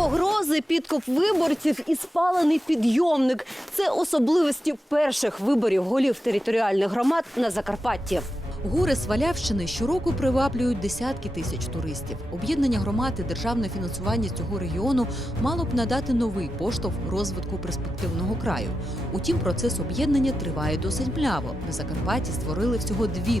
Погрози, підкуп виборців і спалений підйомник це особливості перших виборів голів територіальних громад на Закарпатті. Гори Свалявщини щороку приваблюють десятки тисяч туристів. Об'єднання громад і державне фінансування цього регіону мало б надати новий поштовх розвитку перспективного краю. Утім, процес об'єднання триває досить мляво. На Закарпатті створили всього дві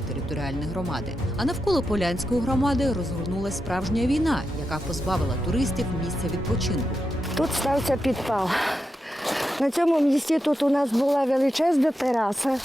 територіальні громади. А навколо Полянської громади розгорнулася справжня війна, яка позбавила туристів місця відпочинку. Тут стався підпал. На цьому місці тут у нас була величезна тераса.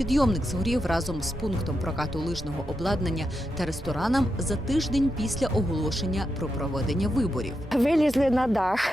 Підйомник згорів разом з пунктом прокату лижного обладнання та рестораном за тиждень після оголошення про проведення виборів. Вилізли на дах,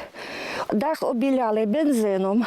дах обіляли бензином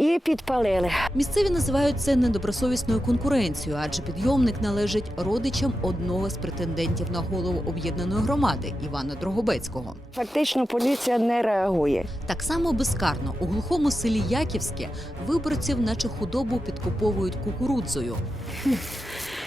і підпалили. Місцеві називають це недобросовісною конкуренцією, адже підйомник належить родичам одного з претендентів на голову об'єднаної громади Івана Дрогобецького. Фактично поліція не реагує. Так само безкарно у глухому селі Яківське виборців, наче худобу, підкуповують кукурудзою.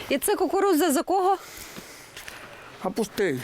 І це кукурудза за кого? А пустий.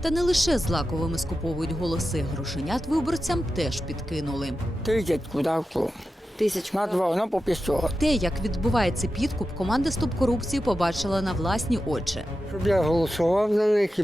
Та не лише злаковими скуповують голоси грошенят виборцям теж підкинули. Тисяч куди хто. Тисяч. На два, на по 500. Те, як відбувається підкуп, команда Стоп корупції побачила на власні очі. Щоб я голосував за них і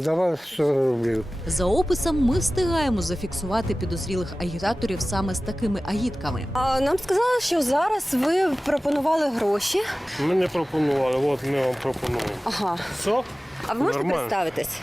давав 100 рублів. За описом ми встигаємо зафіксувати підозрілих агітаторів саме з такими агітками. А нам сказали, що зараз ви пропонували гроші. Ми не пропонували, от ми вам пропонуємо. Ага. Все? А ви можете Нормально. представитись?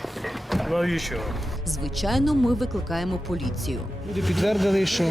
Навіщо? Звичайно, ми викликаємо поліцію. Люди підтвердили, що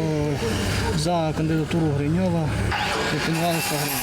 за кандидатуру Гриньова пропонували 100 гривень.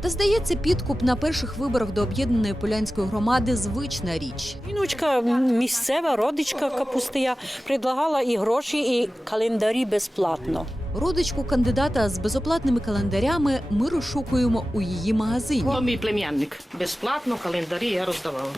Та здається, підкуп на перших виборах до об'єднаної полянської громади звична річ. Жіночка місцева, родичка капустия, предлагала і гроші, і календарі безплатно. Родичку кандидата з безоплатними календарями ми розшукуємо у її магазині. О, мій племянник. Безплатно календарі я роздавала.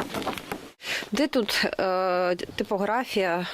Де тут е, типографія,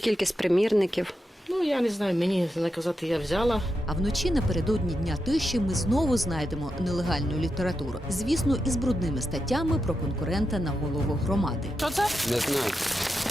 кількість примірників? Ну, я не знаю, мені наказати я взяла. А вночі напередодні дня тиші ми знову знайдемо нелегальну літературу. Звісно, із брудними статтями про конкурента на голову громади. Що це? Не знаю.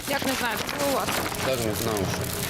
Як не знаю, що? Так не знав, що.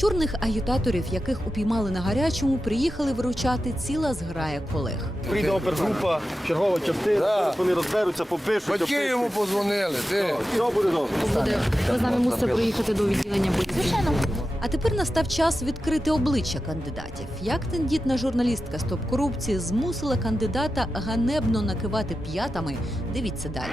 Чорних агітаторів, яких упіймали на гарячому, приїхали виручати ціла зграя колег. Прийде опергрупа, чергова частина, вони розберуться, попишуть. Батьки йому позвонили. Ти. Все буде добре. Ви з нами мусите приїхати до відділення Звичайно. А тепер настав час відкрити обличчя кандидатів. Як тендітна журналістка стоп корупції змусила кандидата ганебно накивати п'ятами? Дивіться далі.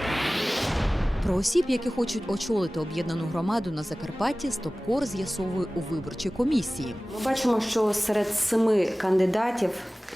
Про осіб, які хочуть очолити об'єднану громаду на Закарпатті, Стопкор з'ясовує у виборчій комісії. Ми бачимо, що серед семи кандидатів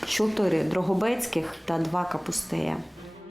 чотири Дрогобецьких та два Капустея.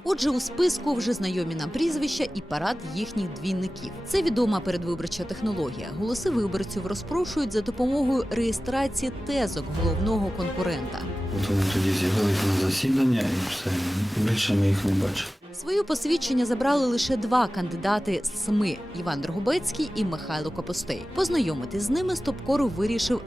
Отже, у списку вже знайомі нам прізвища і парад їхніх двійників. Це відома передвиборча технологія. Голоси виборців розпрошують за допомогою реєстрації тезок головного конкурента. От вони тоді з'явилися на засідання і все. Більше ми їх не бачили. Свої посвідчення забрали лише два кандидати з СМИ Іван Дрогобецький і Михайло Капустей. Познайомити з ними Стопкору вирішив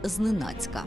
зненацька.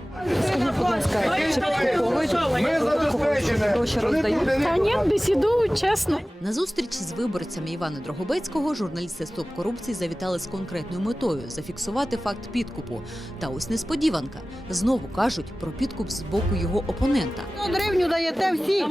Та ні, бесідують, чесно. На зустріч з виборцями Івана Дрогобецького журналісти Стоп корупції завітали з конкретною метою зафіксувати факт підкупу. Та ось несподіванка знову кажуть про підкуп з боку його опонента. Гривню даєте всі.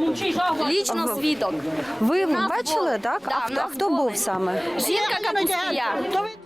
Лічно свідок. Ви бачили, так? а хто, хто був саме? Жінка капустія.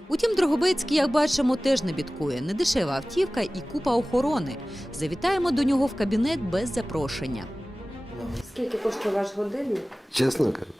Утім, Дрогобецький, як бачимо, теж не бідкує. Недешева автівка і купа охорони. Завітаємо до нього в кабінет без запрошення. Скільки коштує ваш годинник? Чесно кажу,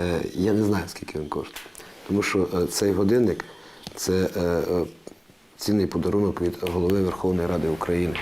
е, я не знаю, скільки він коштує. Тому що е, цей годинник це е, е, цінний подарунок від голови Верховної Ради України.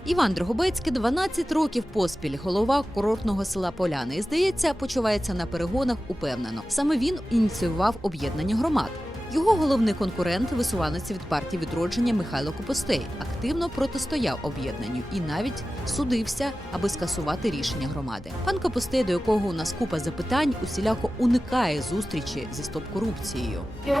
Іван Дрогобецький 12 років поспіль, голова курортного села Поляни. І здається, почувається на перегонах упевнено. Саме він ініціював об'єднання громад. Його головний конкурент, висуванець від партії відродження Михайло Копостей, активно протистояв об'єднанню і навіть судився, аби скасувати рішення громади. Пан Копостей, до якого у нас купа запитань, усіляко уникає зустрічі зі стоп корупцією. Я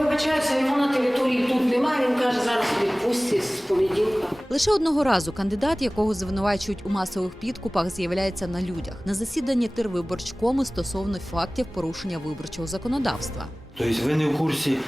вибачаюся, його на території тут немає. Він каже, зараз відпустять з понеділка. Лише одного разу кандидат, якого звинувачують у масових підкупах, з'являється на людях на засіданні тервиборчкому стосовно фактів порушення виборчого законодавства. Тобто ви не в курсі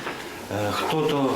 Хто-то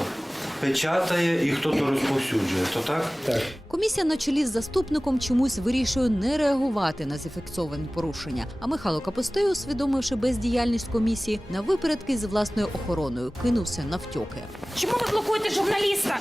печатає і хто-то розповсюджує. То так? Так. Комісія на чолі з заступником чомусь вирішує не реагувати на зафіксовані порушення. А Михайло Капустей, усвідомивши бездіяльність комісії, на випередки з власною охороною кинувся навтьоки. Чому ви блокуєте журналіста?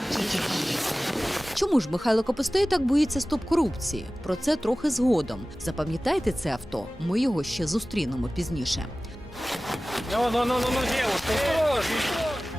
Чому ж Михайло Капустей так боїться стоп корупції? Про це трохи згодом. Запам'ятайте це авто. Ми його ще зустрінемо пізніше.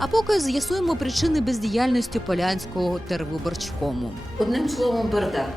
А поки з'ясуємо причини бездіяльності полянського тервиборчкому. Одним словом, бардак.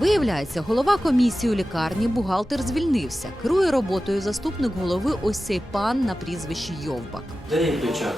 Виявляється, голова комісії у лікарні бухгалтер звільнився. Керує роботою заступник голови ось цей пан на прізвищі Йовбак. Де є печатка?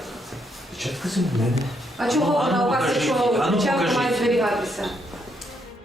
Печатка зі мене. А чого Ну, а ну вона у вас, якщо ну печатка має зберігатися?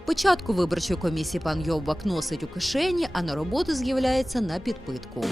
Початку виборчої комісії пан Йовбак носить у кишені, а на роботу з'являється на підпитку.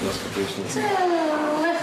Це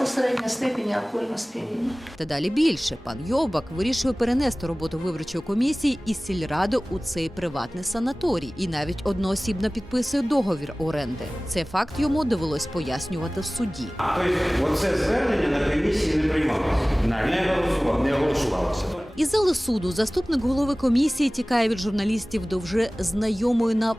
легко середня степені алкогольного сп'яніння. Та далі більше пан Йовбак вирішує перенести роботу виборчої комісії із сільради у цей приватний санаторій і навіть одноосібно підписує договір оренди. Цей факт йому довелось пояснювати в суді. Тобто оце звернення на комісії не приймалося? Не голосувалося? Не голосувалося. Із зали суду заступник голови комісії тікає від журналістів до вже знайомої нам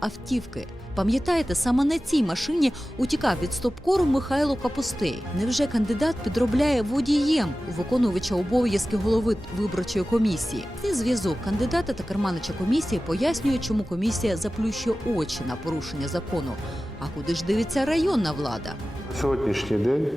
автівки. Пам'ятаєте, саме на цій машині утікав від стопкору Михайло Капустей. Невже кандидат підробляє водієм у виконувача обов'язки голови виборчої комісії? Цей зв'язок кандидата та керманича комісії пояснює, чому комісія заплющує очі на порушення закону. А куди ж дивиться районна влада? Сьогоднішній день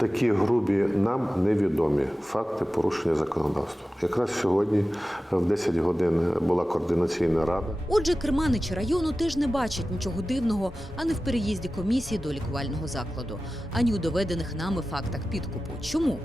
такі грубі нам невідомі факти порушення законодавства. Якраз сьогодні в 10 годин була координаційна рада. Отже, керманичі району теж не бачать нічого дивного ані в переїзді комісії до лікувального закладу, ані у доведених нами фактах підкупу. Чому?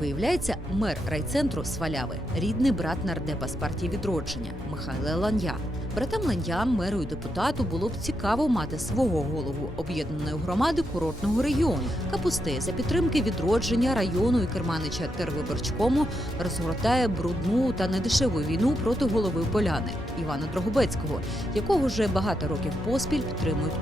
Виявляється, мер райцентру Сваляви, рідний брат нардепа з партії відродження Михайла Ланья. Братам Ланьям, меру і депутату було б цікаво мати свого голову об'єднаної громади курортного регіону. Капустей за підтримки відродження району і керманича тервиборчкому розгортає брудну та недешеву війну проти голови поляни Івана Дрогобецького, якого вже багато років поспіль підтримують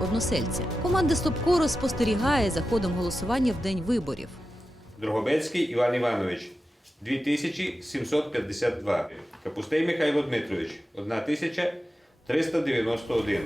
односельці. Команда Стопкору спостерігає за ходом голосування в день виборів. Дрогобецький Іван Іванович 2752. Капустей Михайло Дмитрович 1391.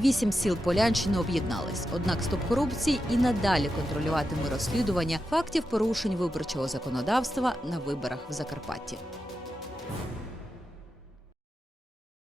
Вісім сіл Полянщини об'єднались. Однак стоп корупції і надалі контролюватиме розслідування фактів порушень виборчого законодавства на виборах в Закарпатті.